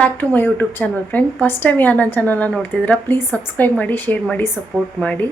Back to my YouTube channel friend first time ಯಾರು ನನ್ನ ಚಾನಲ್ನ ನೋಡ್ತಿದ್ದೀರಾ ಪ್ಲೀಸ್ ಸಬ್ಸ್ಕ್ರೈಬ್ ಮಾಡಿ ಶೇರ್ ಮಾಡಿ ಸಪೋರ್ಟ್ ಮಾಡಿ.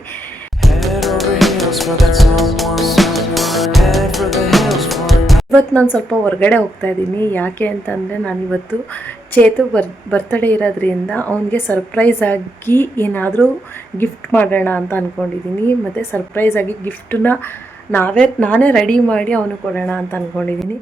ಇವತ್ತು ನಾನು ಸ್ವಲ್ಪ ಹೊರಗಡೆ ಹೋಗ್ತಾ ಇದ್ದೀನಿ. ಯಾಕೆ ಅಂತಂದರೆ ನಾನಿವತ್ತು ಚೇತು ಬರ್ ಬರ್ತಡೇ ಇರೋದ್ರಿಂದ ಅವನಿಗೆ ಸರ್ಪ್ರೈಸ್ ಆಗಿ ಏನಾದರೂ ಗಿಫ್ಟ್ ಮಾಡೋಣ ಅಂತ ಅಂದ್ಕೊಂಡಿದ್ದೀನಿ ಮತ್ತು ಸರ್ಪ್ರೈಸ್ ಆಗಿ ಗಿಫ್ಟನ್ನ ನಾವೇ, ನಾನೇ ರೆಡಿ ಮಾಡಿ ಅವನು ಕೊಡೋಣ ಅಂತ ಅಂದ್ಕೊಂಡಿದ್ದೀನಿ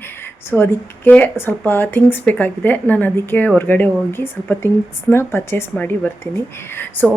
ಸೊ ಅದಕ್ಕೆ ಸ್ವಲ್ಪ ಥಿಂಗ್ಸ್ ಬೇಕಾಗಿದೆ. ನಾನು ಅದಕ್ಕೆ ಹೊರಗಡೆ ಹೋಗಿ ಸ್ವಲ್ಪ ಥಿಂಗ್ಸ್ನ ಪರ್ಚೇಸ್ ಮಾಡಿ ಬರ್ತೀನಿ. ಸೊ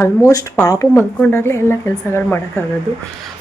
ಆಲ್ಮೋಸ್ಟ್ ಪಾಪು ಮಲ್ಕೊಂಡಾಗಲೇ ಎಲ್ಲ ಕೆಲಸಗಳು ಮಾಡೋಕ್ಕಾಗೋದು.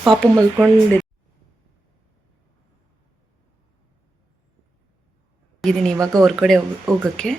ಪಾಪು ಮಲ್ಕೊಂಡು ಇದ್ದೀನಿ ಇವಾಗ ಹೊರ್ಗಡೆ ಹೋಗ್, ಹೋಗೋಕ್ಕೆ.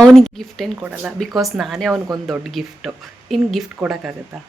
ಅವನಿಗೆ ಗಿಫ್ಟ್ ಏನು ಕೊಡಲ್ಲ ಬಿಕಾಸ್ ನಾನೇ ಅವ್ನಿಗೊಂದು ದೊಡ್ಡ ಗಿಫ್ಟು ಇನ್ನು ಗಿಫ್ಟ್ ಕೊಡೋಕ್ಕಾಗತ್ತಾ?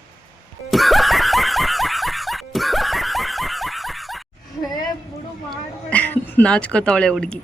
ನಾಚ್ಕೋತಾವಳೆ ಹುಡುಗಿ.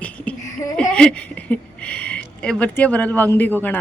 ಏ ಬರ್ತೀಯ? ಬರಲ್ವಾ? ಅಂಗಡಿಗೆ ಹೋಗೋಣ.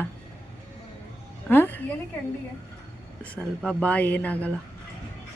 ಹಾಂ? ಸ್ವಲ್ಪ ಬಾ ಏನಾಗಲ್ಲ.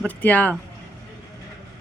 ಬರ್ತೀಯಾ?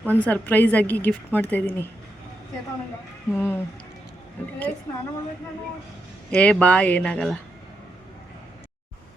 ಒಂದು ಸರ್ಪ್ರೈಸ್ ಆಗಿ ಗಿಫ್ಟ್ ಮಾಡ್ತಾಯಿದ್ದೀನಿ ಹ್ಞೂ ಏ ಬಾ ಏನಾಗಲ್ಲ.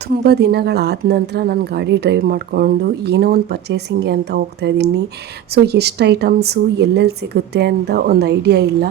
ತುಂಬ ದಿನಗಳಾದ ನಂತರ ನಾನು ಗಾಡಿ ಡ್ರೈವ್ ಮಾಡಿಕೊಂಡು ಏನೋ ಒಂದು ಪರ್ಚೇಸಿಂಗ್ಗೆ ಅಂತ ಹೋಗ್ತಾ ಇದ್ದೀನಿ. ಸೊ ಎಷ್ಟು ಐಟಮ್ಸು ಎಲ್ಲೆಲ್ಲಿ ಸಿಗುತ್ತೆ ಅಂತ ಒಂದು ಐಡಿಯಾ ಇಲ್ಲ.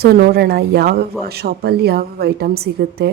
ಸೊ ನೋಡೋಣ ಯಾವ್ಯಾವ ಶಾಪಲ್ಲಿ ಯಾವ್ಯಾವ ಐಟಮ್ ಸಿಗುತ್ತೆ.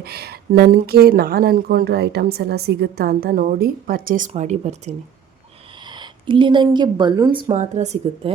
ನನಗೆ ನಾನು ಅಂದ್ಕೊಂಡ್ರೆ ಐಟಮ್ಸ್ ಎಲ್ಲ ಸಿಗುತ್ತಾ ಅಂತ ನೋಡಿ ಪರ್ಚೇಸ್ ಮಾಡಿ ಬರ್ತೀನಿ. ಇಲ್ಲಿ ನನಗೆ ಬಲೂನ್ಸ್ ಮಾತ್ರ ಸಿಗುತ್ತೆ.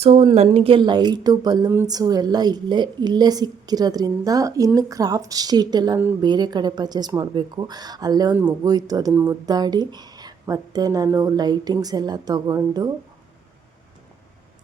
ಸೊ ನನಗೆ ಲೈಟು ಬಲೂನ್ಸು ಎಲ್ಲ ಇಲ್ಲೇ ಇಲ್ಲೇ ಸಿಕ್ಕಿರೋದ್ರಿಂದ ಇನ್ನು ಕ್ರಾಫ್ಟ್ ಶೀಟ್ ಎಲ್ಲ ನಾನು ಬೇರೆ ಕಡೆ ಪರ್ಚೇಸ್ ಮಾಡಬೇಕು. ಅಲ್ಲೇ ಒಂದು ಮಗು ಇತ್ತು ಅದನ್ನು ಮುದ್ದಾಡಿ, ಮತ್ತು ನಾನು ಲೈಟಿಂಗ್ಸ್ ಎಲ್ಲ ತಗೊಂಡು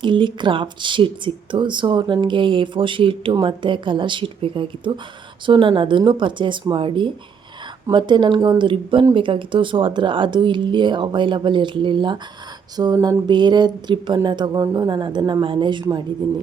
ಇಲ್ಲಿ ಕ್ರಾಫ್ಟ್ ಶೀಟ್ ಸಿಕ್ತು. ಸೊ ನನಗೆ ಎ ಫೋರ್ ಶೀಟು ಮತ್ತು ಕಲರ್ ಶೀಟ್ ಬೇಕಾಗಿತ್ತು. ಸೊ ನಾನು ಅದನ್ನು ಪರ್ಚೇಸ್ ಮಾಡಿ, ಮತ್ತು ನನಗೆ ಒಂದು ರಿಬ್ಬನ್ ಬೇಕಾಗಿತ್ತು. ಸೊ ಅದರ, ಅದು ಇಲ್ಲಿ ಅವೈಲಬಲ್ ಇರಲಿಲ್ಲ. ಸೊ ನಾನು ಬೇರೆ ಟ್ರಿಪ್ಪನ್ನು ತಗೊಂಡು ನಾನು ಅದನ್ನು ಮ್ಯಾನೇಜ್ ಮಾಡಿದ್ದೀನಿ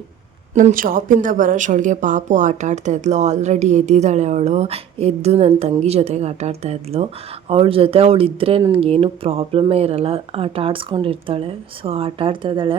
ನನ್ನ ಶಾಪಿಂದ ಬರೋಷ್ಟೊಳಗೆ ಪಾಪು ಆಟ ಆಡ್ತಾ ಇದ್ಲು. ಆಲ್ರೆಡಿ ಎದ್ದಿದ್ದಾಳೆ ಅವಳು. ಎದ್ದು ನನ್ನ ತಂಗಿ ಜೊತೆಗೆ ಆಟ ಆಡ್ತಾ ಇದ್ಲು. ಅವಳ ಜೊತೆ ಅವಳು ಇದ್ದರೆ ನನಗೇನು ಪ್ರಾಬ್ಲಮೇ ಇರಲ್ಲ. ಆಟ ಆಡಿಸ್ಕೊಂಡಿರ್ತಾಳೆ ಸೊ ಆಟ ಆಡ್ತಾ ಇದ್ದಾಳೆ.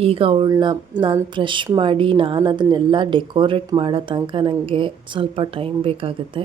ಈಗ ಅವಳನ್ನ ನಾನು ಫ್ರೆಶ್ ಮಾಡಿ ನಾನು ಅದನ್ನೆಲ್ಲ ಡೆಕೋರೇಟ್ ಮಾಡೋ ತನಕ ನನಗೆ ಸ್ವಲ್ಪ ಟೈಮ್ ಬೇಕಾಗುತ್ತೆ.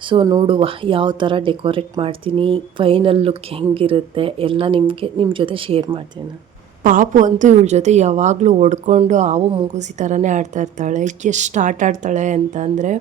ಸೊ ನೋಡುವ ಯಾವ ಥರ ಡೆಕೋರೇಟ್ ಮಾಡ್ತೀನಿ, ಫೈನಲ್ ಲುಕ್ ಹೆಂಗಿರುತ್ತೆ, ಎಲ್ಲ ನಿಮಗೆ ನಿಮ್ಮ ಜೊತೆ ಶೇರ್ ಮಾಡ್ತೀನಿ ನಾನು. ಪಾಪು ಅಂತೂ ಇವಳ ಜೊತೆ ಯಾವಾಗಲೂ ಹೊಡ್ಕೊಂಡು ಹಾವು ಮುಗುಸಿ ಥರನೇ ಆಡ್ತಾ ಇರ್ತಾಳೆ. ಎಷ್ಟು ಆಟ ಆಡ್ತಾಳೆ ಅಂತ ಅಂದರೆ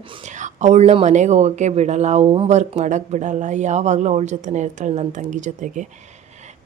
ಅವಳನ್ನ ಮನೆಗೆ ಹೋಗೋಕ್ಕೆ ಬಿಡಲ್ಲ ಹೋಮ್ ವರ್ಕ್ ಮಾಡೋಕ್ಕೆ ಬಿಡಲ್ಲ, ಯಾವಾಗಲೂ ಅವಳ ಜೊತೆನೇ ಇರ್ತಾಳೆ ನನ್ನ ತಂಗಿ ಜೊತೆಗೆ.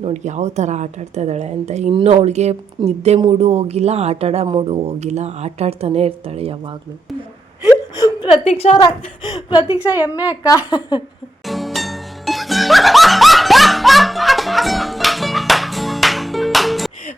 ನೋಡಿ ಯಾವ ಥರ ಆಟ ಆಡ್ತಾ ಇದ್ದಾಳೆ ಅಂತ. ಇನ್ನೂ ಅವಳಿಗೆ ನಿದ್ದೆ ಮೂಡು ಹೋಗಿಲ್ಲ, ಆಟ ಆಡೋ ಮೂಡು ಹೋಗಿಲ್ಲ ಆಟಾಡ್ತಾನೆ ಇರ್ತಾಳೆ ಯಾವಾಗಲೂ. ಪ್ರತೀಕ್ಷಾ ರ- ಪ್ರತೀಕ್ಷಾ ಎಮ್ಮೆ ಅಕ್ಕ.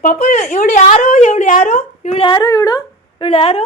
ಪಾಪ ಇವಳು ಯಾರು? ಇವಳು ಯಾರು? ಇವಳು ಯಾರು ಇವಳು? ಇವಳು ಯಾರು?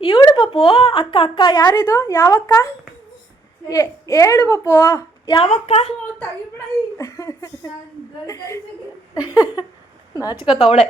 ಇವಳು ಪಾಪು? ಅಕ್ಕ ಅಕ್ಕ, ಯಾರಿದು? ಯಾವಕ್ಕ? ಹೇಳು ಪಾಪು? ಯಾವಕ್ಕ? ನಾಚ್ಕೋತಾವಳೆ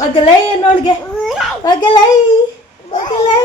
ಮಗಲೈ ಅನ್ನೋಳ್ಗೆ ಮಗಲೈ ಮಗಲೈ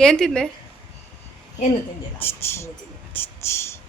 ಏನ್ ತಿಂದೆ? ಏನು ತಿಂದಿಲ್ಲ.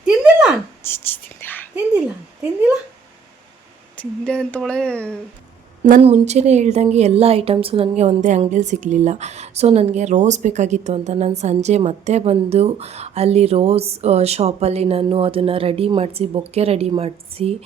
ತಿಂದಿಲ್ಲ. ತಿಂದಿಲ್ಲ? ತಿಂದಿಲ್ಲ? ತಿಂದೆ ಅಂತವಳೆ ನಾನು ಮುಂಚೆನೇ ಹೇಳ್ದಂಗೆ ಎಲ್ಲ ಐಟಮ್ಸು ನನಗೆ ಒಂದೇ ಅಂಗಡಿಯಲ್ಲಿ ಸಿಗಲಿಲ್ಲ. ಸೊ ನನಗೆ ರೋಸ್ ಬೇಕಾಗಿತ್ತು ಅಂತ ನಾನು ಸಂಜೆ ಮತ್ತೆ ಬಂದು ಅಲ್ಲಿ ರೋಸ್ ಶಾಪಲ್ಲಿ ನಾನು ಅದನ್ನು ರೆಡಿ ಮಾಡಿಸಿ ಬೊಕ್ಕೆ ರೆಡಿ ಮಾಡಿಸಿ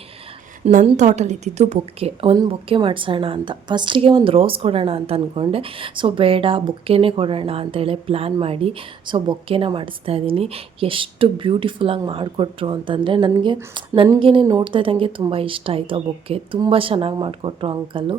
ನನ್ನ ತೋಟಲ್ಲಿ ಇದ್ದಿದ್ದು ಬೊಕ್ಕೆ. ಒಂದು ಬೊಕ್ಕೆ ಮಾಡಿಸೋಣ ಅಂತ. ಫಸ್ಟಿಗೆ ಒಂದು ರೋಸ್ ಕೊಡೋಣ ಅಂತ ಅಂದ್ಕೊಂಡೆ ಸೊ ಬೇಡ, ಬೊಕ್ಕೆನೇ ಕೊಡೋಣ ಅಂತೇಳಿ ಪ್ಲ್ಯಾನ್ ಮಾಡಿ. ಸೊ ಬೊಕ್ಕೆನ ಮಾಡಿಸ್ತಾ ಇದ್ದೀನಿ. ಎಷ್ಟು ಬ್ಯೂಟಿಫುಲ್ಲಾಗಿ ಮಾಡಿಕೊಟ್ರು ಅಂತಂದರೆ ನನಗೆ, ನನಗೇನೆ ನೋಡ್ತಾ ಇದ್ದಂಗೆ ತುಂಬ ಇಷ್ಟ ಆಯಿತು ಆ ಬೊಕ್ಕೆ. ತುಂಬ ಚೆನ್ನಾಗಿ ಮಾಡಿಕೊಟ್ರು ಅಂಕಲ್ಲು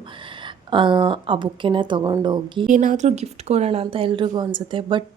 ಆ ಬುಕ್ಕೆನ ತೊಗೊಂಡೋಗಿ ಏನಾದರೂ ಗಿಫ್ಟ್ ಕೊಡೋಣ ಅಂತ ಎಲ್ರಿಗೂ ಅನಿಸುತ್ತೆ. ಬಟ್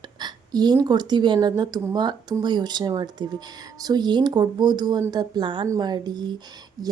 ಏನು ಕೊಡ್ತೀವಿ ಅನ್ನೋದನ್ನ ತುಂಬ ತುಂಬ ಯೋಚನೆ ಮಾಡ್ತೀವಿ. ಸೊ ಏನು ಕೊಡ್ಬೋದು ಅಂತ ಪ್ಲ್ಯಾನ್ ಮಾಡಿ,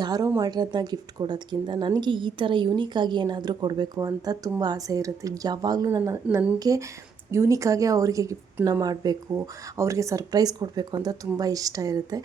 ಯಾರೋ ಮಾಡಿರೋದನ್ನ ಗಿಫ್ಟ್ ಕೊಡೋದಕ್ಕಿಂತ ನನಗೆ ಈ ಥರ ಯೂನಿಕಾಗಿ ಏನಾದರೂ ಕೊಡಬೇಕು ಅಂತ ತುಂಬ ಆಸೆ ಇರುತ್ತೆ. ಯಾವಾಗಲೂ ನನ್ನ, ನನಗೆ ಯೂನಿಕಾಗೆ ಅವರಿಗೆ ಗಿಫ್ಟನ್ನ ಮಾಡಬೇಕು, ಅವ್ರಿಗೆ ಸರ್ಪ್ರೈಸ್ ಕೊಡಬೇಕು ಅಂತ ತುಂಬ ಇಷ್ಟ ಇರುತ್ತೆ.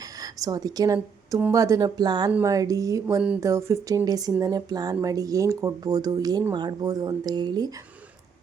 ಸೊ ಅದಕ್ಕೆ ನಾನು ತುಂಬ ಅದನ್ನು ಪ್ಲ್ಯಾನ್ ಮಾಡಿ, ಒಂದು ಫಿಫ್ಟೀನ್ ಡೇಸಿಂದನೇ ಪ್ಲ್ಯಾನ್ ಮಾಡಿ ಏನು ಕೊಡ್ಬೋದು, ಏನು ಮಾಡ್ಬೋದು ಅಂತ ಹೇಳಿ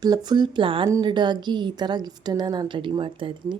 ಪ್ಲ ಫುಲ್ ಪ್ಲ್ಯಾನ್ಡ್ ಆಗಿ ಈ ಥರ ಗಿಫ್ಟನ್ನು ನಾನು ರೆಡಿ ಮಾಡ್ತಾಯಿದ್ದೀನಿ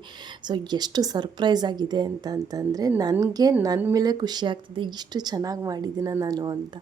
ಸೊ ಎಷ್ಟು ಸರ್ಪ್ರೈಸ್ ಆಗಿದೆ ಅಂತ ಅಂತಂದರೆ, ನನಗೆ ನನ್ನ ಮೇಲೆ ಖುಷಿ ಆಗ್ತಿದೆ, ಇಷ್ಟು ಚೆನ್ನಾಗಿ ಮಾಡಿದ್ದೀನ ನಾನು ಅಂತ.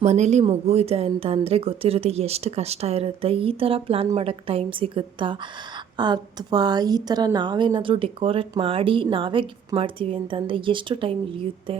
ಮನೇಲಿ ಮಗು ಇದೆ ಅಂತ ಅಂದರೆ ಗೊತ್ತಿರುತ್ತೆ ಎಷ್ಟು ಕಷ್ಟ ಇರುತ್ತೆ. ಈ ಥರ ಪ್ಲ್ಯಾನ್ ಮಾಡೋಕ್ಕೆ ಟೈಮ್ ಸಿಗುತ್ತಾ? ಅಥವಾ ಈ ಥರ ನಾವೇನಾದರೂ ಡೆಕೋರೇಟ್ ಮಾಡಿ ನಾವೇ ಗಿಫ್ಟ್ ಮಾಡ್ತೀವಿ ಅಂತಂದರೆ ಎಷ್ಟು ಟೈಮ್ ಹಿಡಿಯುತ್ತೆ?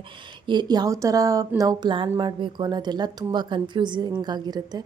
ಯಾವ ಥರ ನಾವು ಪ್ಲ್ಯಾನ್ ಮಾಡಬೇಕು ಅನ್ನೋದೆಲ್ಲ ತುಂಬ ಕನ್ಫ್ಯೂಸಿಂಗ್ ಆಗಿರುತ್ತೆ.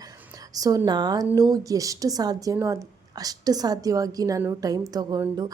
ಸೊ ನಾನು ಎಷ್ಟು ಸಾಧ್ಯನೋ ಅದು, ಅಷ್ಟು ಸಾಧ್ಯವಾಗಿ ನಾನು ಟೈಮ್ ತಗೊಂಡು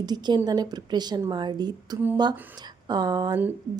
ಇದಕ್ಕೆ ಅಂತಲೇ ಪ್ರಿಪ್ರೇಷನ್ ಮಾಡಿ ತುಂಬ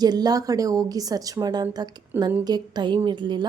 ಎಲ್ಲ ಕಡೆ ಹೋಗಿ ಸರ್ಚ್ ಮಾಡೋ ಅಂಥ ನನಗೆ ಟೈಮ್ ಇರಲಿಲ್ಲ.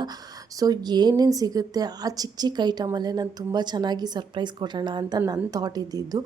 ಸೊ ಏನೇನು ಸಿಗುತ್ತೆ ಆ ಚಿಕ್ಕ ಚಿಕ್ಕ ಐಟಮಲ್ಲೇ ನಾನು ತುಂಬ ಚೆನ್ನಾಗಿ ಸರ್ಪ್ರೈಸ್ ಕೊಡೋಣ ಅಂತ ನನ್ನ ಥಾಟ್ ಇದ್ದಿದ್ದು.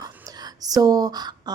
ಸೊ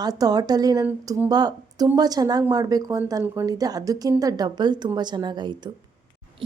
ಆ ಥಾಟಲ್ಲಿ ನಾನು ತುಂಬ ತುಂಬ ಚೆನ್ನಾಗಿ ಮಾಡಬೇಕು ಅಂತ ಅಂದ್ಕೊಂಡಿದ್ದೆ ಅದಕ್ಕಿಂತ ಡಬಲ್ ತುಂಬ ಚೆನ್ನಾಗಾಯಿತು.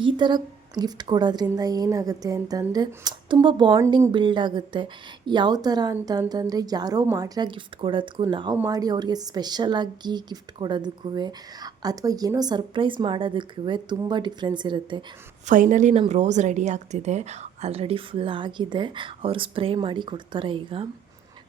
ಈ ಥರ ಗಿಫ್ಟ್ ಕೊಡೋದ್ರಿಂದ ಏನಾಗುತ್ತೆ ಅಂತಂದರೆ ತುಂಬ ಬಾಂಡಿಂಗ್ ಬಿಲ್ಡ್ ಆಗುತ್ತೆ. ಯಾವ ಥರ ಅಂತ ಅಂತಂದರೆ ಯಾರೋ ಮಾಡಿರೋ ಗಿಫ್ಟ್ ಕೊಡೋದಕ್ಕೂ ನಾವು ಮಾಡಿ ಅವ್ರಿಗೆ ಸ್ಪೆಷಲಾಗಿ ಗಿಫ್ಟ್ ಕೊಡೋದಕ್ಕೂ ಅಥವಾ ಏನೋ ಸರ್ಪ್ರೈಸ್ ಮಾಡೋದಕ್ಕೂ ತುಂಬ ಡಿಫ್ರೆನ್ಸ್ ಇರುತ್ತೆ. ಫೈನಲಿ ನಮ್ಮ ರೋಸ್ ರೆಡಿ ಆಗ್ತಿದೆ ಆಲ್ರೆಡಿ ಫುಲ್ ಆಗಿದೆ, ಅವರು ಸ್ಪ್ರೇ ಮಾಡಿ ಕೊಡ್ತಾರೆ ಈಗ.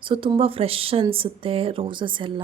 ಸೊ ತುಂಬ ಫ್ರೆಶ್ ಅನಿಸುತ್ತೆ ರೋಸಸ್ ಎಲ್ಲ.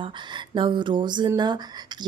ನಾವು ರೋಸನ್ನು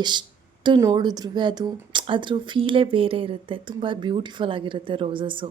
ಎಷ್ಟು ನೋಡಿದ್ರೂ ಅದು ಅದ್ರ ಫೀಲೇ ಬೇರೆ ಇರುತ್ತೆ. ತುಂಬ ಬ್ಯೂಟಿಫುಲ್ ಆಗಿರುತ್ತೆ ರೋಸಸ್ಸು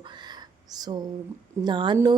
ಸೊ ನಾನು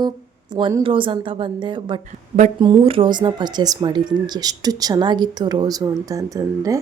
ಒನ್ ರೋಸ್ ಅಂತ ಬಂದೆ ಬಟ್ ಬಟ್ ಮೂರು ರೋಸ್ನ ಪರ್ಚೇಸ್ ಮಾಡಿದ್ದೀನಿ ಎಷ್ಟು ಚೆನ್ನಾಗಿತ್ತು ರೋಸು ಅಂತ ಅಂತಂದರೆ,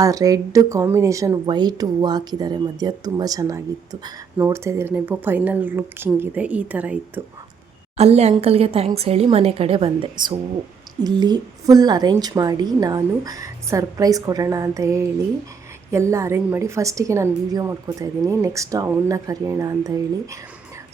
ಆ ರೆಡ್ ಕಾಂಬಿನೇಷನ್ ವೈಟ್ ಹೂ ಹಾಕಿದ್ದಾರೆ ಮಧ್ಯ. ತುಂಬ ಚೆನ್ನಾಗಿತ್ತು. ನೋಡ್ತಾ ಇದ್ದೀರ ನೀವು? ಫೈನಲ್ ಲುಕ್ ಹಿಂಗಿದೆ. ಈ ಥರ ಇತ್ತು. ಅಲ್ಲೇ ಅಂಕಲ್ಗೆ ಥ್ಯಾಂಕ್ಸ್ ಹೇಳಿ ಮನೆ ಕಡೆ ಬಂದೆ. ಸೊ ಇಲ್ಲಿ ಫುಲ್ ಅರೇಂಜ್ ಮಾಡಿ ನಾನು ಸರ್ಪ್ರೈಸ್ ಕೊಡೋಣ ಅಂತ ಹೇಳಿ ಎಲ್ಲ ಅರೇಂಜ್ ಮಾಡಿ ಫಸ್ಟಿಗೆ ನಾನು ವೀಡಿಯೋ ಮಾಡ್ಕೋತಾ ಇದ್ದೀನಿ. ನೆಕ್ಸ್ಟ್ ಅವನ್ನ ಕರೆಯೋಣ ಅಂತ ಹೇಳಿ.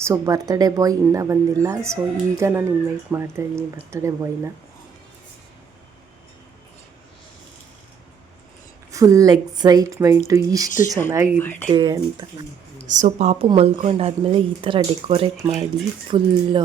ಸೊ ಬರ್ತ್ಡೇ ಬಾಯ್ ಇನ್ನೂ ಬಂದಿಲ್ಲ. ಸೊ ಈಗ ನಾನು ಇನ್ವೈಟ್ ಮಾಡ್ತಾ ಇದ್ದೀನಿ ಬರ್ತ್ಡೇ ಬಾಯ್ನ ಫುಲ್ ಎಕ್ಸೈಟ್ಮೆಂಟು ಇಷ್ಟು ಚೆನ್ನಾಗಿರುತ್ತೆ ಅಂತ. ಸೊ ಪಾಪು ಮಲ್ಕೊಂಡಾದಮೇಲೆ ಈ ಥರ ಡೆಕೋರೇಟ್ ಮಾಡಿ ಫುಲ್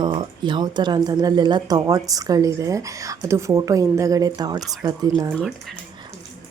ಯಾವ ಥರ ಅಂತಂದರೆ ಅಲ್ಲೆಲ್ಲ ಥಾಟ್ಸ್ಗಳಿದೆ ಅದು ಫೋಟೋ ಹಿಂದಗಡೆ ಥಾಟ್ಸ್ ಬರ್ತೀನಿ ನಾನು.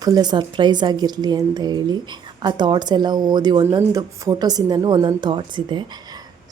ಫುಲ್ ಸರ್ಪ್ರೈಸ್ ಆಗಿರಲಿ ಅಂತ ಹೇಳಿ ಆ ಥಾಟ್ಸ್ ಎಲ್ಲ ಓದಿ ಒಂದೊಂದು ಫೋಟೋಸಿಂದನೂ ಒಂದೊಂದು ಥಾಟ್ಸ್ ಇದೆ.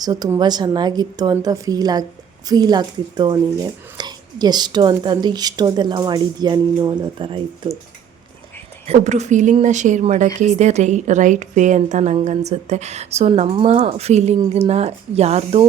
ಸೊ ತುಂಬ ಚೆನ್ನಾಗಿತ್ತು ಅಂತ ಫೀಲ್ ಆಗ್ ಫೀಲ್ ಆಗ್ತಿತ್ತು ಅವನಿಗೆ. ಎಷ್ಟು ಅಂತಂದರೆ ಇಷ್ಟೊಂದೆಲ್ಲ ಮಾಡಿದ್ಯಾ ನೀನು ಅನ್ನೋ ಥರ ಇತ್ತು. ಒಬ್ಬರು ಫೀಲಿಂಗ್ನ ಶೇರ್ ಮಾಡೋಕ್ಕೆ ಇದೇ ರೈ ರೈಟ್ ವೇ ಅಂತ ನಂಗೆ ಅನಿಸುತ್ತೆ ಸೊ ನಮ್ಮ ಫೀಲಿಂಗ್ನ ಯಾರ್ದೋ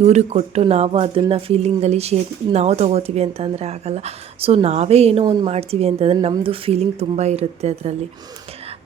ಇವ್ರಿಗೆ ಕೊಟ್ಟು ನಾವು ಅದನ್ನು ಫೀಲಿಂಗಲ್ಲಿ ಶೇರ್ ನಾವು ತೊಗೋತೀವಿ ಅಂತಂದರೆ ಆಗಲ್ಲ. ಸೊ ನಾವೇ ಏನೋ ಒಂದು ಮಾಡ್ತೀವಿ ಅಂತಂದರೆ ನಮ್ಮದು ಫೀಲಿಂಗ್ ತುಂಬ ಇರುತ್ತೆ ಅದರಲ್ಲಿ.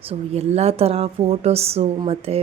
ಸೊ ಎಲ್ಲ ಥರ ಫೋಟೋಸು ಮತ್ತು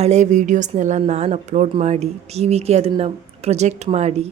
ಹಳೆ ವೀಡಿಯೋಸ್ನೆಲ್ಲ ನಾನು ಅಪ್ಲೋಡ್ ಮಾಡಿ ಟಿ ವಿಗೆ ಅದನ್ನು ಪ್ರೊಜೆಕ್ಟ್ ಮಾಡಿ,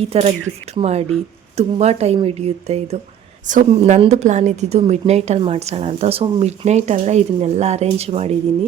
ಈ ಥರ ಗಿಫ್ಟ್ ಮಾಡಿ, ತುಂಬ ಟೈಮ್ ಹಿಡಿಯುತ್ತೆ ಇದು. ಸೊ ನಂದು ಪ್ಲ್ಯಾನ್ ಇದ್ದಿದ್ದು ಮಿಡ್ ನೈಟಲ್ಲಿ ಮಾಡಿಸೋಣ ಅಂತ. ಸೊ ಮಿಡ್ ನೈಟಲ್ಲೇ ಇದನ್ನೆಲ್ಲ ಅರೇಂಜ್ ಮಾಡಿದ್ದೀನಿ.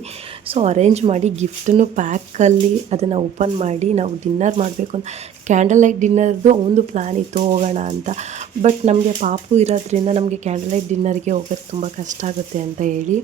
ಸೊ ಅರೇಂಜ್ ಮಾಡಿ ಗಿಫ್ಟನ್ನು ಪ್ಯಾಕಲ್ಲಿ ಅದನ್ನು ಓಪನ್ ಮಾಡಿ ನಾವು ಡಿನ್ನರ್ ಮಾಡಬೇಕು ಅಂತ. ಕ್ಯಾಂಡಲ್ ಲೈಟ್ ಡಿನ್ನರ್ದು ಒಂದು ಪ್ಲ್ಯಾನ್ ಇತ್ತು, ಹೋಗೋಣ ಅಂತ. ಬಟ್ ನಮಗೆ ಪಾಪು ಇರೋದ್ರಿಂದ ನಮಗೆ ಕ್ಯಾಂಡಲ್ ಲೈಟ್ ಡಿನ್ನರ್ಗೆ ಹೋಗೋದು ತುಂಬ ಕಷ್ಟ ಆಗುತ್ತೆ ಅಂತ ಹೇಳಿ.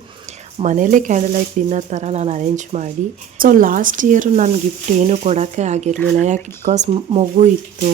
ಮನೇಲೇ ಕ್ಯಾಂಡಲ್ ಲೈಟ್ ಡಿನ್ನರ್ ಥರ ನಾನು ಅರೇಂಜ್ ಮಾಡಿ. ಸೊ ಲಾಸ್ಟ್ ಇಯರು ನಾನು ಗಿಫ್ಟ್ ಏನು ಕೊಡೋಕ್ಕೆ ಆಗಿರಲಿಲ್ಲ. ಯಾಕೆ? ಬಿಕಾಸ್ ಮಗು ಇತ್ತು.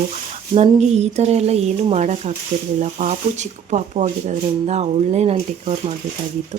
ನನಗೆ ಈ ಥರ ಎಲ್ಲ ಏನೂ ಮಾಡೋಕ್ಕಾಗ್ತಿರಲಿಲ್ಲ ಪಾಪು ಚಿಕ್ಕ ಪಾಪು ಆಗಿರೋದ್ರಿಂದ ಅವಳನ್ನೇ ನಾನು ಟೇಕ್ ಮಾಡಬೇಕಾಗಿತ್ತು.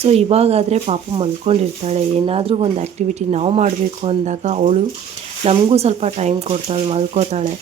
ಸೊ ಇವಾಗಾದರೆ ಪಾಪು ಮಲ್ಕೊಂಡಿರ್ತಾಳೆ. ಏನಾದರೂ ಒಂದು ಆ್ಯಕ್ಟಿವಿಟಿ ನಾವು ಮಾಡಬೇಕು ಅಂದಾಗ ಅವಳು ನಮಗೂ ಸ್ವಲ್ಪ ಟೈಮ್ ಕೊಡ್ತಾಳೆ, ಮಲ್ಕೋತಾಳೆ.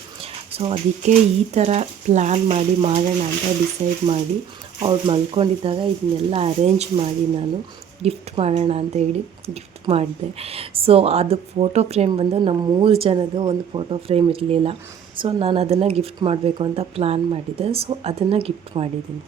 ಸೊ ಅದಕ್ಕೆ ಈ ಥರ ಪ್ಲ್ಯಾನ್ ಮಾಡಿ ಮಾಡೋಣ ಅಂತ ಡಿಸೈಡ್ ಮಾಡಿ. ಅವ್ಳು ಮಲ್ಕೊಂಡಿದ್ದಾಗ ಇದನ್ನೆಲ್ಲ ಅರೇಂಜ್ ಮಾಡಿ ನಾನು. ಗಿಫ್ಟ್ ಮಾಡೋಣ ಅಂತ ಹೇಳಿ ಗಿಫ್ಟ್ ಮಾಡಿದೆ. ಸೊ ಅದು ಫೋಟೋ ಫ್ರೇಮ್ ಬಂದು ನಮ್ಮ ಮೂರು ಜನದ್ದು ಒಂದು ಫೋಟೋ ಫ್ರೇಮ್ ಇರಲಿಲ್ಲ. ಸೊ ನಾನು ಅದನ್ನು ಗಿಫ್ಟ್ ಮಾಡಬೇಕು ಅಂತ ಪ್ಲ್ಯಾನ್ ಮಾಡಿದ್ದೆ ಸೊ ಅದನ್ನು ಗಿಫ್ಟ್ ಮಾಡಿದ್ದೀನಿ.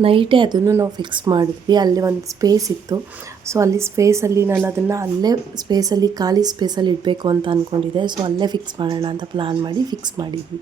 ನೈಟೇ ಅದನ್ನು ನಾವು ಫಿಕ್ಸ್ ಮಾಡಿದ್ವಿ. ಅಲ್ಲಿ ಒಂದು ಸ್ಪೇಸ್ ಇತ್ತು. ಸೊ ಅಲ್ಲಿ ಸ್ಪೇಸಲ್ಲಿ ನಾನು ಅದನ್ನು ಅಲ್ಲೇ ಸ್ಪೇಸಲ್ಲಿ ಖಾಲಿ ಸ್ಪೇಸಲ್ಲಿ ಇಡಬೇಕು ಅಂತ ಅಂದ್ಕೊಂಡಿದ್ದೆ ಸೊ ಅಲ್ಲೇ ಫಿಕ್ಸ್ ಮಾಡೋಣ ಅಂತ ಪ್ಲ್ಯಾನ್ ಮಾಡಿ ಫಿಕ್ಸ್ ಮಾಡಿದ್ವಿ.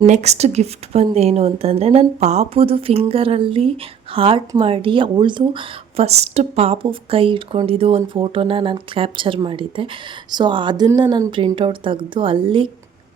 ನೆಕ್ಸ್ಟ್ ಗಿಫ್ಟ್ ಬಂದು ಏನು ಅಂತಂದರೆ ನನ್ನ ಪಾಪುದು ಫಿಂಗರಲ್ಲಿ ಹಾರ್ಟ್ ಮಾಡಿ ಅವಳದು ಫಸ್ಟ್ ಪಾಪು ಕೈ ಇಟ್ಕೊಂಡಿದ್ದು ಒಂದು ಫೋಟೋನ ನಾನು ಕ್ಯಾಪ್ಚರ್ ಮಾಡಿದ್ದೆ. ಸೊ ಅದನ್ನು ನಾನು ಪ್ರಿಂಟೌಟ್ ತೆಗೆದು ಅಲ್ಲಿ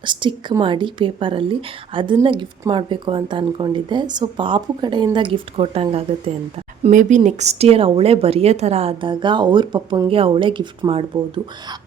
ಸ್ಟಿಕ್ ಮಾಡಿ ಪೇಪರಲ್ಲಿ ಅದನ್ನು ಗಿಫ್ಟ್ ಮಾಡಬೇಕು ಅಂತ ಅಂದ್ಕೊಂಡಿದ್ದೆ ಸೊ ಪಾಪು ಕಡೆಯಿಂದ ಗಿಫ್ಟ್ ಕೊಟ್ಟಂಗಾಗುತ್ತೆ ಅಂತ. ಮೇ ಬಿ ನೆಕ್ಸ್ಟ್ ಇಯರ್ ಅವಳೇ ಬರೆಯೋ ಥರ ಆದಾಗ ಅವ್ರ ಪಪ್ಪಂಗೆ ಅವಳೇ ಗಿಫ್ಟ್ ಮಾಡ್ಬೋದು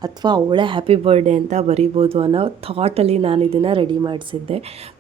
ಅಥವಾ ಅವಳೇ ಹ್ಯಾಪಿ ಬರ್ಡೇ ಅಂತ ಬರಿಬೋದು ಅನ್ನೋ ಥಾಟಲ್ಲಿ ನಾನು ಇದನ್ನು ರೆಡಿ ಮಾಡಿಸಿದ್ದೆ.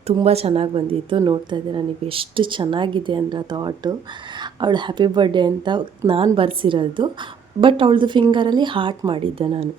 ತುಂಬ ಚೆನ್ನಾಗಿ ಬಂದಿತ್ತು. ನೋಡ್ತಾ ಇದ್ದೀರಾ ನೀವು ಎಷ್ಟು ಚೆನ್ನಾಗಿದೆ ಅಂದರೆ ಥಾಟು ಅವಳು ಹ್ಯಾಪಿ ಬರ್ಡೇ ಅಂತ ನಾನು ಬರೆಸಿರೋದು ಬಟ್ ಅವಳದು ಫಿಂಗರಲ್ಲಿ ಹಾರ್ಟ್ ಮಾಡಿದ್ದೆ ನಾನು.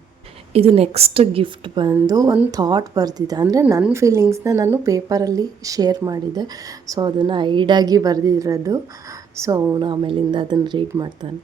ಇದು ನೆಕ್ಸ್ಟ್ ಗಿಫ್ಟ್ ಬಂದು ಒಂದು ಥಾಟ್ ಬರ್ತಿದೆ ಅಂದರೆ ನನ್ನ ಫೀಲಿಂಗ್ಸ್ನ ನಾನು ಪೇಪರಲ್ಲಿ ಶೇರ್ ಮಾಡಿದ್ದೆ. ಸೊ ಅದನ್ನು ಐಡಾಗಿ ಬರೆದಿರೋದು. ಸೊ ಅವನು ಆಮೇಲಿಂದ ಅದನ್ನು ರೀಡ್ ಮಾಡ್ತಾನೆ.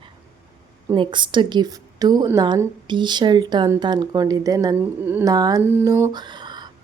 ನೆಕ್ಸ್ಟ್ ಗಿಫ್ಟ್ ನಾನು ಟೀ ಶರ್ಟ್ ಅಂತ ಅಂದ್ಕೊಂಡಿದ್ದೆ ನನ್ನ ನಾನು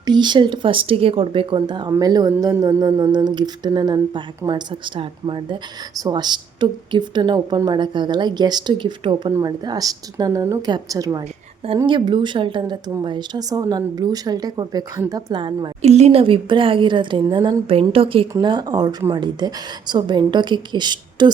ಟೀ ಶರ್ಟ್ ಫಸ್ಟಿಗೆ ಕೊಡಬೇಕು ಅಂತ. ಆಮೇಲೆ ಒಂದೊಂದು ಒಂದೊಂದು ಒಂದೊಂದು ಗಿಫ್ಟನ್ನು ನಾನು ಪ್ಯಾಕ್ ಮಾಡ್ಸೋಕ್ಕೆ ಸ್ಟಾರ್ಟ್ ಮಾಡಿದೆ. ಸೊ ಅಷ್ಟು ಗಿಫ್ಟನ್ನು ಓಪನ್ ಮಾಡೋಕ್ಕಾಗಲ್ಲ. ಎಷ್ಟು ಗಿಫ್ಟ್ ಓಪನ್ ಮಾಡಿದೆ ಅಷ್ಟನ್ನ ನಾನು ಕ್ಯಾಪ್ಚರ್ ಮಾಡಿ. ನನಗೆ ಬ್ಲೂ ಶರ್ಟ್ ಅಂದರೆ ತುಂಬ ಇಷ್ಟ, ಸೊ ನಾನು ಬ್ಲೂ ಶರ್ಟೇ ಕೊಡಬೇಕು ಅಂತ ಪ್ಲ್ಯಾನ್ ಮಾಡಿ. ಇಲ್ಲಿ ನಾವಿಬ್ಬರೇ ಆಗಿರೋದ್ರಿಂದ ನಾನು ಬೆಂಟೋ ಕೇಕ್ನ ಆರ್ಡ್ರ್ ಮಾಡಿದ್ದೆ. ಸೊ ಬೆಂಟೋ ಕೇಕ್ ಎಷ್ಟು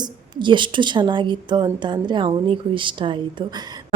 ಎಷ್ಟು ಚೆನ್ನಾಗಿತ್ತು ಅಂತ ಅಂದರೆ ಅವನಿಗೂ ಇಷ್ಟ ಆಯಿತು.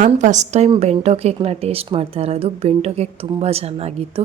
ನಾನು ಫಸ್ಟ್ ಟೈಮ್ ಬೆಂಟೋ ಕೇಕ್ನ ಟೇಸ್ಟ್ ಮಾಡ್ತಾ ಇರೋದು. ಬೆಂಟೋ ಕೇಕ್ ತುಂಬ ಚೆನ್ನಾಗಿತ್ತು.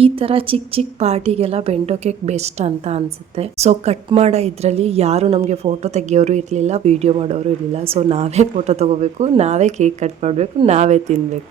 ಈ ಥರ ಚಿಕ್ಕ ಚಿಕ್ಕ ಪಾರ್ಟಿಗೆಲ್ಲ ಬೆಂಟೋ ಕೇಕ್ ಬೆಸ್ಟ್ ಅಂತ ಅನಿಸುತ್ತೆ. ಸೊ ಕಟ್ ಮಾಡೋ ಇದರಲ್ಲಿ ಯಾರು ನಮಗೆ ಫೋಟೋ ತೆಗಿಯೋರು ಇರಲಿಲ್ಲ ವೀಡಿಯೋ ಮಾಡೋರು ಇರಲಿಲ್ಲ. ಸೊ ನಾವೇ ಫೋಟೋ ತೊಗೋಬೇಕು, ನಾವೇ ಕೇಕ್ ಕಟ್ ಮಾಡಬೇಕು, ನಾವೇ ತಿನ್ನಬೇಕು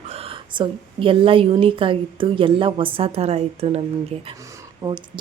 ಸೊ ಎಲ್ಲ ಯೂನಿಕ್ ಆಗಿತ್ತು, ಎಲ್ಲ ಹೊಸ ಥರ ಇತ್ತು ನಮಗೆ.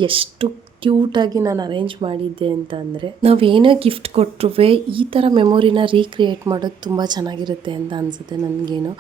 ಎಷ್ಟು ಕ್ಯೂಟಾಗಿ ನಾನು ಅರೇಂಜ್ ಮಾಡಿದ್ದೆ ಅಂತ ಅಂದರೆ ನಾವೇನೇ ಗಿಫ್ಟ್ ಕೊಟ್ಟರು ಈ ಥರ ಮೆಮೊರಿನ ರೀಕ್ರಿಯೇಟ್ ಮಾಡೋದು ತುಂಬ ಚೆನ್ನಾಗಿರುತ್ತೆ ಅಂತ ಅನಿಸುತ್ತೆ ನನಗೇನು.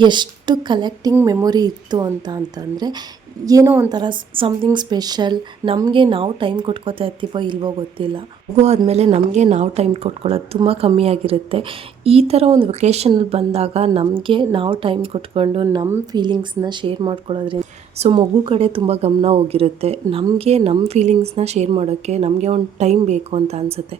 ಎಷ್ಟು ಕಲೆಕ್ಟಿಂಗ್ ಮೆಮೊರಿ ಇತ್ತು ಅಂತ ಅಂತಂದರೆ ಏನೋ ಒಂಥರ ಸಮಥಿಂಗ್ ಸ್ಪೆಷಲ್ ನಮಗೆ ನಾವು ಟೈಮ್ ಕೊಟ್ಕೋತಾ ಇರ್ತೀವೋ ಇಲ್ವೋ ಗೊತ್ತಿಲ್ಲ. ಹೋಗೋ ಆದಮೇಲೆ ನಮಗೆ ನಾವು ಟೈಮ್ ಕೊಟ್ಕೊಳ್ಳೋದು ತುಂಬ ಕಮ್ಮಿ ಆಗಿರುತ್ತೆ. ಈ ಥರ ಒಂದು ವೆಕೇಷನಲ್ಲಿ ಬಂದಾಗ ನಮಗೆ ನಾವು ಟೈಮ್ ಕೊಟ್ಕೊಂಡು ನಮ್ಮ ಫೀಲಿಂಗ್ಸ್ನ ಶೇರ್ ಮಾಡ್ಕೊಳ್ಳೋದ್ರಿಂದ ಸೊ ಮಗು ಕಡೆ ತುಂಬ ಗಮನ ಹೋಗಿರುತ್ತೆ. ನಮಗೆ ನಮ್ಮ ಫೀಲಿಂಗ್ಸ್ನ ಶೇರ್ ಮಾಡೋಕ್ಕೆ ನಮಗೆ ಒಂದು ಟೈಮ್ ಬೇಕು ಅಂತ ಅನಿಸುತ್ತೆ.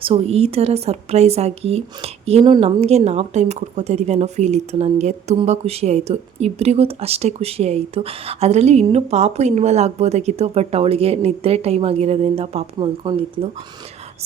ಸೊ ಈ ಥರ ಸರ್ಪ್ರೈಸ್ ಆಗಿ ಏನೋ ನಮಗೆ ನಾವು ಟೈಮ್ ಕೊಟ್ಕೋತಾ ಇದೀವಿ ಅನ್ನೋ ಫೀಲ್ ಇತ್ತು ನನಗೆ. ತುಂಬ ಖುಷಿ ಆಯಿತು. ಇಬ್ಬರಿಗೂ ಅಷ್ಟೇ ಖುಷಿ ಆಯಿತು. ಅದರಲ್ಲಿ ಇನ್ನೂ ಪಾಪು ಇನ್ವಾಲ್ವ್ ಆಗ್ಬೋದಾಗಿತ್ತು ಬಟ್ ಅವಳಿಗೆ ನಿದ್ರೆ ಟೈಮ್ ಆಗಿರೋದ್ರಿಂದ ಪಾಪು ಮಲ್ಕೊಂಡಿದ್ಲು.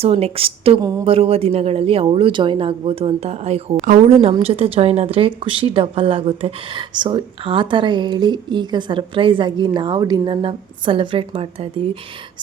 ಸೊ ನೆಕ್ಸ್ಟ್ ಮುಂಬರುವ ದಿನಗಳಲ್ಲಿ ಅವಳು ಜಾಯ್ನ್ ಆಗ್ಬೋದು ಅಂತ ಐ ಹೋಪ್ ಅವಳು ನಮ್ಮ ಜೊತೆ ಜಾಯ್ನ್ ಆದರೆ ಖುಷಿ ಡಬಲ್ ಆಗುತ್ತೆ. ಸೊ ಆ ಥರ ಹೇಳಿ ಈಗ ಸರ್ಪ್ರೈಸ್ ಆಗಿ ನಾವು ಡಿನ್ನರ್ನ ಸೆಲೆಬ್ರೇಟ್ ಮಾಡ್ತಾ ಇದ್ದೀವಿ.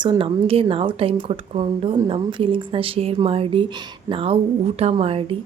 ಸೊ ನಮಗೆ ನಾವು ಟೈಮ್ ಕೊಟ್ಕೊಂಡು ನಮ್ಮ ಫೀಲಿಂಗ್ಸ್ನ ಶೇರ್ ಮಾಡಿ, ನಾವು ಊಟ ಮಾಡಿ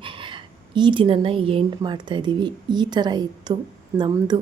ಈ ದಿನನ ಎಂಡ್ ಮಾಡ್ತಾ ಇದ್ದೀವಿ. ಈ ಥರ ಇತ್ತು ನಮ್ಮದು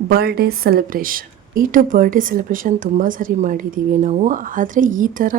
birthday celebration night birthday celebration ತುಂಬ ಸರಿ ಮಾಡಿದ್ದೀವಿ ನಾವು. ಆದರೆ ಈ ಥರ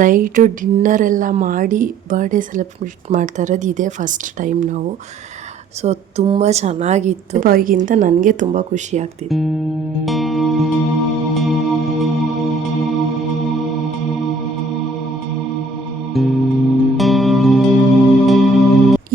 ನೈಟು ಡಿನ್ನರ್ ಎಲ್ಲ ಮಾಡಿ ಬರ್ಡೇ ಸೆಲೆಬ್ರೇಟ್ ಮಾಡ್ತಾ ಇರೋದು ಇದೇ ಫಸ್ಟ್ ಟೈಮ್ ನಾವು. ಸೊ ತುಂಬ ಚೆನ್ನಾಗಿತ್ತು. ಅವಾಗಿಂತ ನನಗೆ ತುಂಬ ಖುಷಿ ಆಗ್ತಿತ್ತು.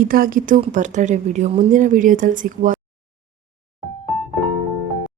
ಇದಾಗಿತ್ತು ಬರ್ತ್ಡೇ ವಿಡಿಯೋ ಮುಂದಿನ ವಿಡಿಯೋದಲ್ಲಿ ಸಿಗುವ